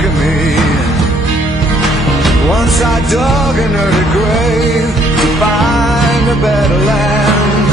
back at me. Once I dug an early grave to find a better land.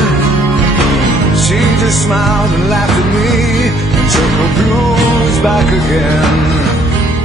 She just smiled and laughed at me and took her blues back again.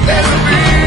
There's a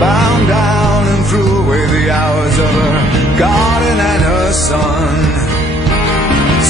Bound down and threw away the hours of her garden and her son.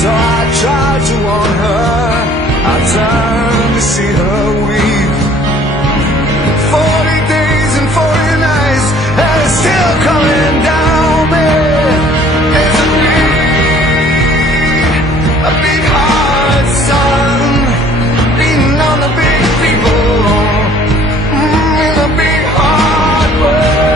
So I tried to warn her. I turned